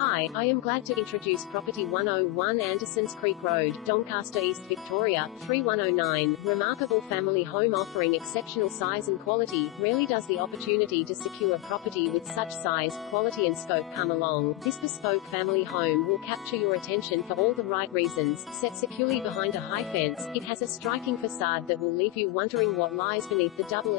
Hi, I am glad to introduce Property 101 Andersons Creek Road, Doncaster East Victoria, 3109. Remarkable family home offering exceptional size and quality. Rarely does the opportunity to secure a property with such size, quality and scope come along. This bespoke family home will capture your attention for all the right reasons. Set securely behind a high fence, it has a striking facade that will leave you wondering what lies beneath the double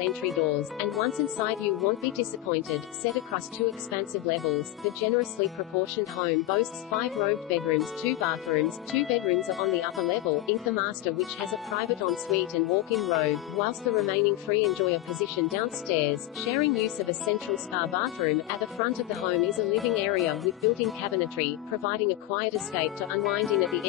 entry doors, and once inside you won't be disappointed. Set across two expansive levels, the generously proportioned home boasts five robed bedrooms, two bathrooms, two bedrooms are on the upper level, Inc. the master which has a private ensuite and walk-in robe, whilst the remaining three enjoy a position downstairs, sharing use of a central spa bathroom. At the front of the home is a living area with built-in cabinetry, providing a quiet escape to unwind in at the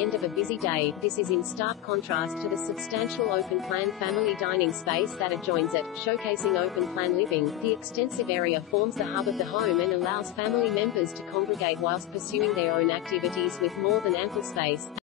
end of a busy day. This is in stark contrast to the substantial open-plan family dining space that adjoins it, showcasing open-plan living. The extensive area forms the hub of the home and allows family members to congregate whilst pursuing their own activities with more than ample space.